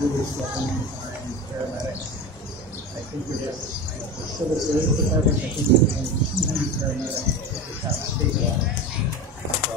to find paramedics. I think it is the civil service department, I think only two hundred paramedics at the top state level. So.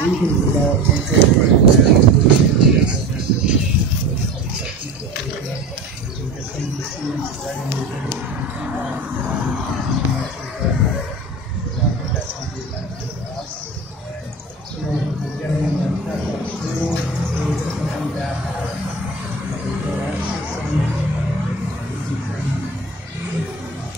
We can develop some sort of program. We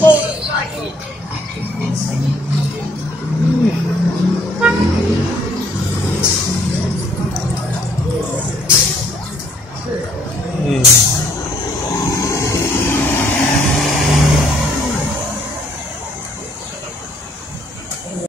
motorcycle!